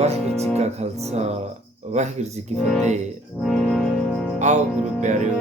ਵਾਹਿਗੁਰੂ ਜੀ ਕਾ ਖਾਲਸਾ ਵਾਹਿਗੁਰੂ ਜੀ ਕੀ ਫਤਿਹ ਆਓ ਗੁਰੂ ਪਿਆਰਿਓ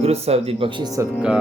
ਗੁਰੂ ਸਾਹਿਬ ਦੀ ਬਖਸ਼ਿਸ਼ ਸਦਕਾ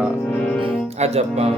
ਅੱਜ ਆਪਾਂ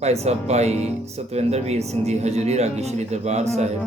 ਭਾਈ ਸਾਹਿਬ ਭਾਈ ਸਤਵਿੰਦਰ ਵੀਰ ਸਿੰਘ ਜੀ ਹਜੂਰੀ ਰਾਗੀ ਸ਼੍ਰੀ ਦਰਬਾਰ ਸਾਹਿਬ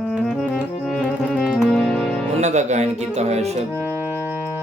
ਉਹਨਾਂ ਦਾ ਗਾਇਨ ਕੀਤਾ ਹੋਇਆ ਸ਼ਬਦ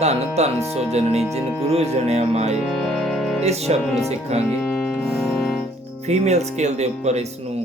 ਧੰਨ ਧੰਨ ਸੋ ਜਨਨੀ ਜਿਨ ਗੁਰੂ ਜਣਿਆ ਮਾਏ ਇਸ ਸ਼ਬਦ ਨੂੰ ਸਿੱਖਾਂਗੇ ਫੀਮੇਲ ਸਕੇਲ ਦੇ ਉੱਪਰ ਇਸ ਨੂੰ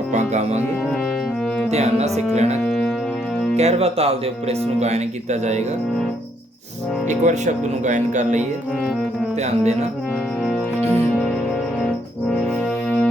ਆਪਾਂ ਗਾਵਾਂਗੇ। ਧਿਆਨ ਨਾਲ ਸਿੱਖ ਲੈਣਾ। ਕੈਰਵਾ ਤਾਲ ਦੇ ਉੱਪਰ ਇਸ ਨੂੰ ਗਾਇਨ ਕੀਤਾ ਜਾਏਗਾ। ਇੱਕ ਵਾਰ ਸ਼ਬਦ ਨੂੰ ਗਾਇਨ ਕਰ ਲਈਏ। ਧਿਆਨ ਦੇਣਾ।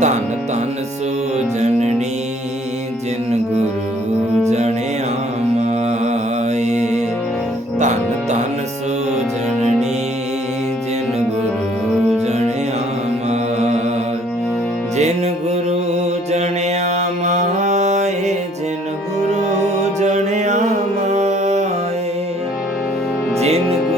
ਧੰਨ ਧੰਨ ਸੋ ਜਨਨੀ ਜਿਨ ਗੁਰੂ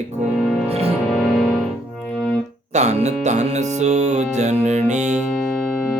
ਦੇਖੋ। ਧੰਨ ਧੰਨ ਸੋ ਜਨਨੀ,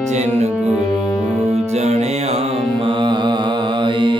ਜਿਨ ਗੁਰੂ ਜਣਿਆ ਮਾਏ।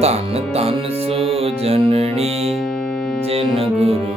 ਧੰਨ ਧੰਨ ਸੋ ਜਨਨੀ, ਜਿਨ ਗੁਰੂ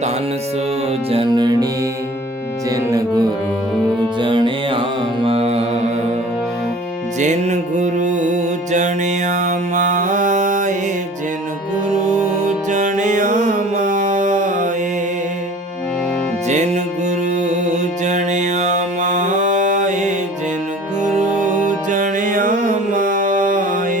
ਜਿਨ ਗੁਰੂ ਜਣਿਆ ਮਾਏ, ਜਿਨ ਗੁਰੂ ਜਣਿਆ ਮਾਏ,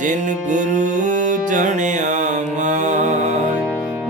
ਜਿਨ ਗੁਰੂ ਜਣਿਆ ਮਾਏ,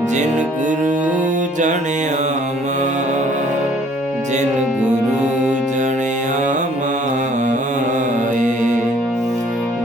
ਜਿਨ ਗੁਰੂ ਜਣਿਆ ਮਾਏ, ਜਿਨ ਗੁਰੂ ਜਣਿਆ ਮਾਏ,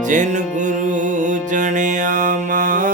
ਜਿਨ ਗੁਰੂ ਜਣਿਆ ਮਾਏ।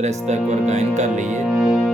ਦੇਖੋ ਅੰਤਰ ਇਸ ਦਾ ਇੱਕ ਵਾਰ ਗਾਇਨ ਕਰ ਲਈਏ।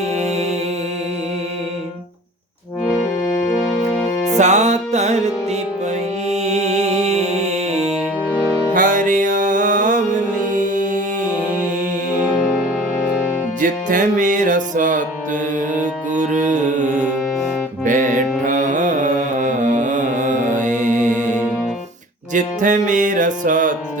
ਜਿੱਥੇ ਮੇਰਾ ਸਤ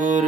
ਗੁਰ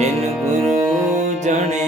ਜਿਨ ਗੁਰੂ ਜਣੇ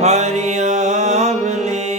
ਹਰਿ ਆਵਲੇ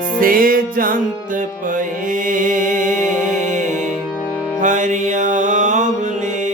ਸੇ ਜੰਤ ਪਏ। ਹਰਿ ਆਵਲੇ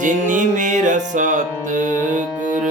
ਜਿਨੀ ਮੇਰਾ ਸਾਥ ਗੁਰ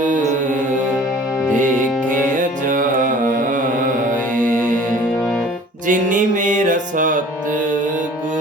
ਦੇਖੇ ਜਾਏ। ਜਿਨੀ ਮੇਰਾ ਸਾਥ ਗੁਰ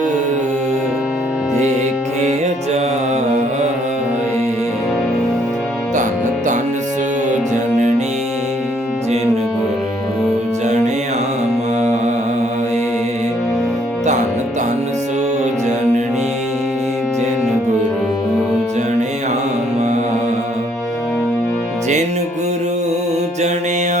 ਜਿਨ ਗੁਰੂ ਜਣਿਆ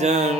done.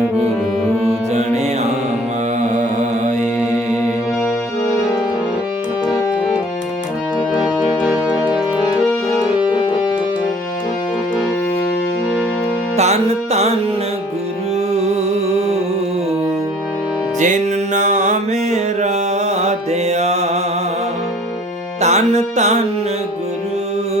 ਗੁਰੂ,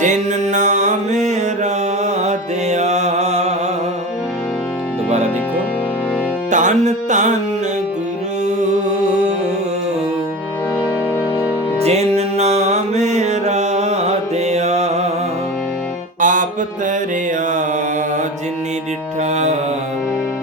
ਜਿਨ ਨਾਮ ਦੁਬਾਰਾ ਦੇਖੋ। ਤਨ ਤਨ ਗੁਰੂ, ਜਿਨ ਨਾਮ ਰਾਧਿਆ ਆਪ ਤਰਿਆ ਜਿਨਿ ਡਿਠਾ,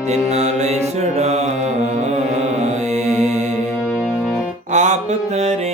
ਤਿਨਾਂ ਲੈ ਛੜਾਏ ਆਪ ਤਰੇ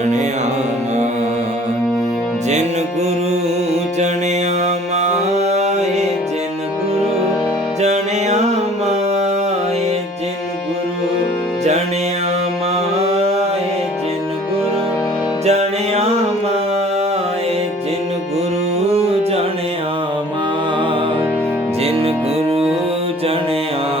जणया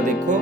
ਦੇਖੋ।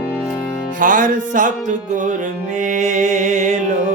ਹਰ ਸਤਿਗੁਰ ਮੇਲੋ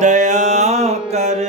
ਦਇਆ ਕਰ।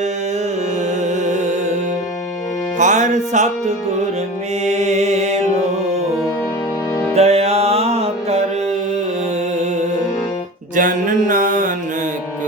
ਹਰ ਸਤਿਗੁਰ ਮੇਲੋ ਦਇਆ ਕਰ। ਜਨ ਨਾਨਕ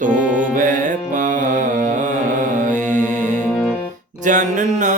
ਤੋਵੇ ਪਾਏ। ਜਨ ਨਾਨਕ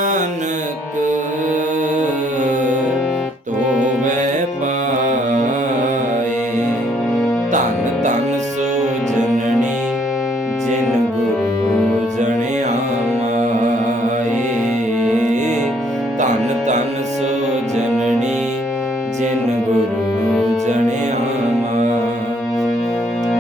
ਜਿਨ ਗੁਰੂ ਜਣਿਆ ਮਾਏ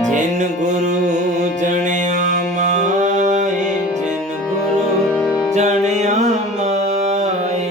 ਜਿਨ ਗੁਰੂ ਜਣਿਆ ਮਾਏ ਜਿਨ ਗੁਰੂ ਜਣਿਆ ਮਾਏ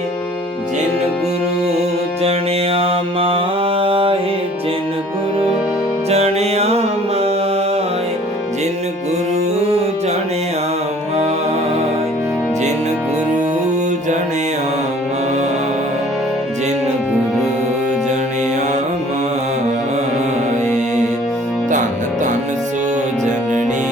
ਜਿਨ ਗੁਰੂ ਜਣਿਆ ਮਾਏ ਜਿਨ ਗੁਰੂ ਜਣਿਆ ਮਾਏ ਜਿਨ ਗੁਰੂ ਜਣਿਆ ਮਾਏ ਜਿਨ ਗੁਰੂ ਜਣਿਆ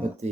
with the